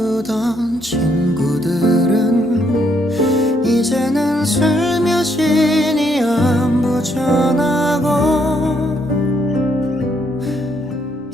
묻어주던 친구들은 이제는 슬며시니 안부 전하고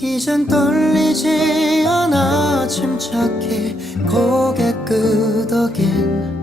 이젠 떨리지 않아 침착히 고개 끄덕인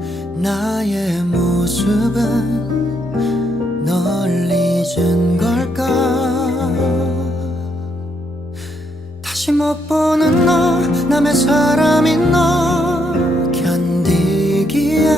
나의 모습은 널 잊은 걸까? 다시 못 보는 너 남의 사람인 너 견디기에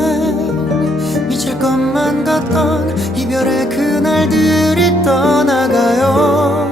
미칠 것만 같던 이별의 그날들이 떠나가요.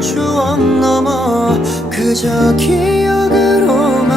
추억 넘어 그저 기억으로만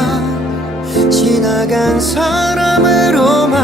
지나간 사람으로만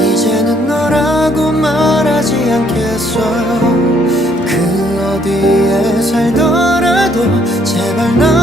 이제는 너라고 말하지 않겠어요 그 어디에 살더라도 제발 나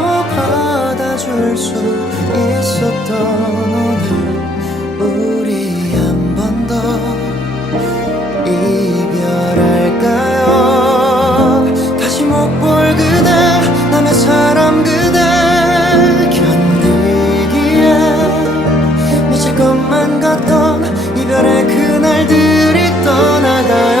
것만 같던 이별의 그날들이 떠나가요.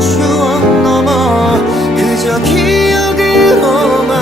추억 넘어 그저 기억으로만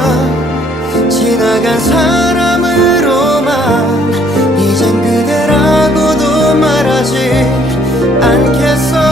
지나간 사람으로만 이젠 그대라고도 말하지 않겠어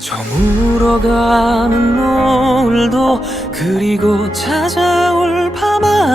저물어가는 노을도 그리고 찾아올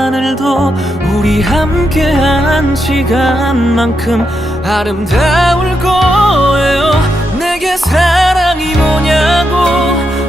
하늘도 우리 함께한 시간만큼 아름다울 거예요. 내게 사랑이 뭐냐고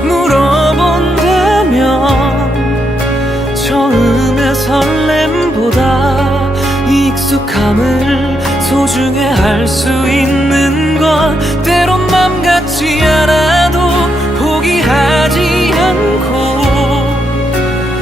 물어본다면 처음의 설렘보다 익숙함을 소중해 할 수 있는 건 때론 맘 같지 않아도 포기하지 않고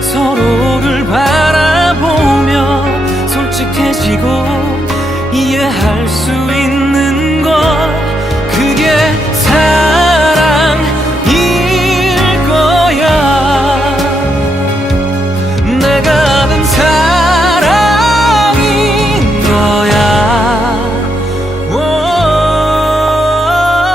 서로를 바라보며 솔직해지고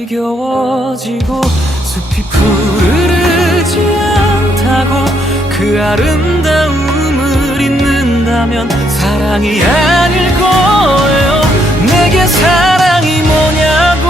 지겨워지고 숲이 푸르르지 않다고 그 아름다움을 잊는다면 사랑이 아닐 거예요. 내게 사랑이 뭐냐고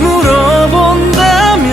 물어본다면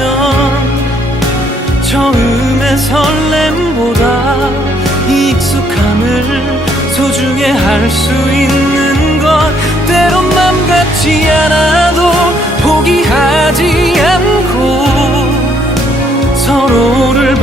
처음의 설렘보다 익숙함을 소중해 할 수 있는 것. 때론 맘 같지 않아도 포기하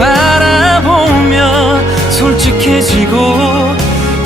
바라보며 솔직해지고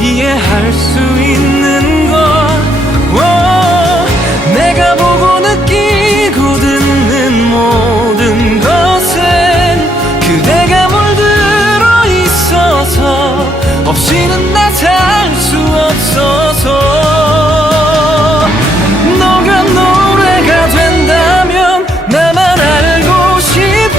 이해할 수 있는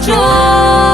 같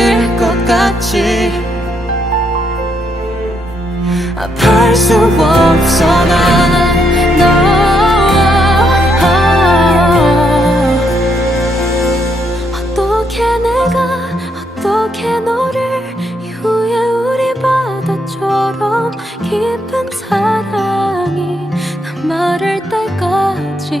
깊은 사랑이 난 말할 때까지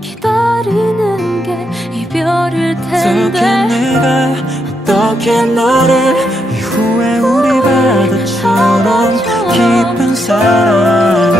기다리는 게 이별일 어떻게 텐데 내가 어떻게 너를 이후에 우리 바다처럼 깊은 사랑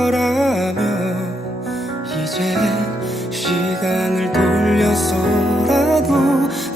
거라면 이제 시간을 돌려서라도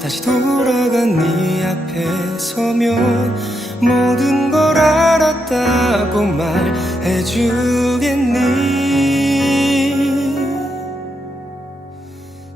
다시 돌아간 네 앞에 서면 모든 걸 알았다고 말해주겠니?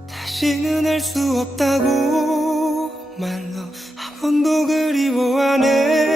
다시는 할 수 없다고 말로 한 번도 그리워 안했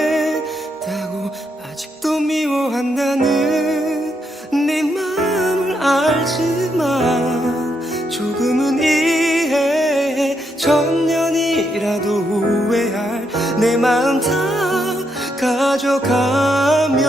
가져가면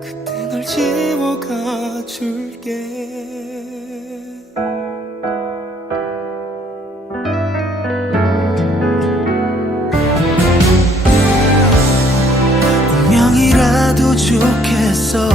그때 널 지워가 줄게. 운명이라도 좋겠어.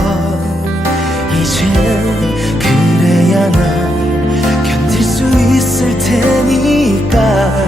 이제는 그래야 난 견딜 수 있을 테니까.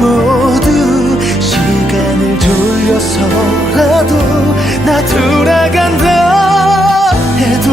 시간을 돌려서라도 나 돌아간다 해도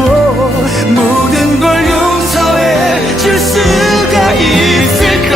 모든 걸 용서해 줄 수가 있을까?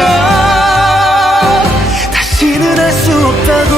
다시는 할 수 없다고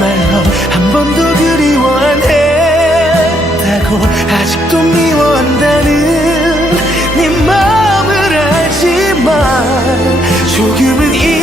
말로 한 번도 그리워 안 했다고 아직도 미워한다는 네 마음을 알지만 조금은 이해해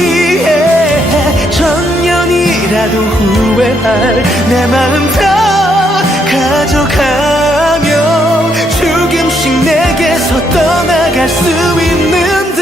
천년이라도 후회할 내 마음 다 가져가며 조금씩 내게서 떠나갈 수 있는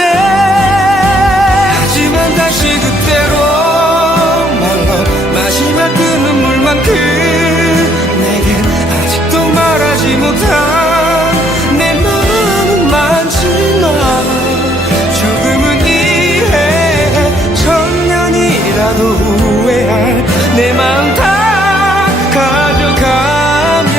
내 마음 다 가져가면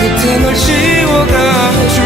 그때 널 지워가 줄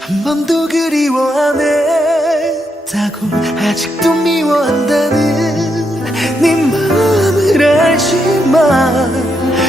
한 번도 그리워 안 했다고 아직도 미워한다는 네 마음을 알지만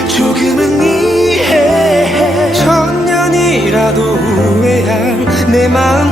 조금은 이해해. 천년이라도 후회할 내 마음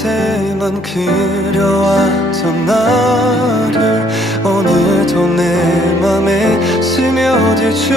그대만 그려왔던 나를 오늘도 내 맘에 스며들죠.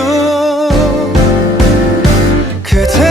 그대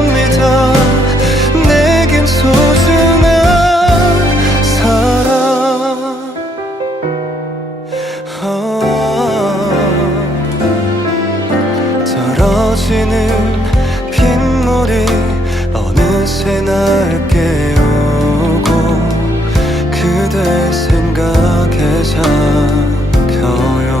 잠겨요.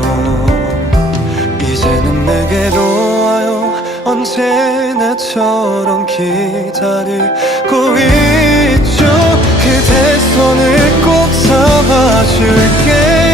이제는 내게로 와요. 언제나처럼 기다리고 있죠. 그대 손을 꼭 잡아줄게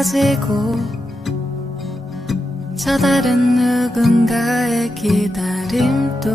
해가 지고 저 다른 누군가의 기다림도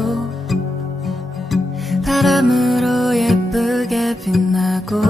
바람으로 예쁘게 빛나고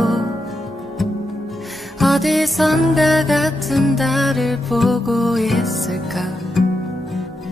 어디선가 같은 달을 보고 있을까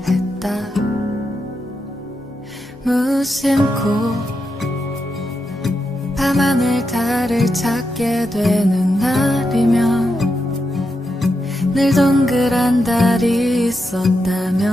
했다. 무심코 밤하늘 달을 찾게 되는 날이면 늘 동그란 달이 있었다며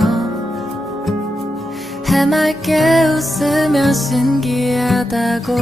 해맑게 웃으며 신기하다고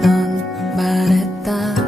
넌 말했다.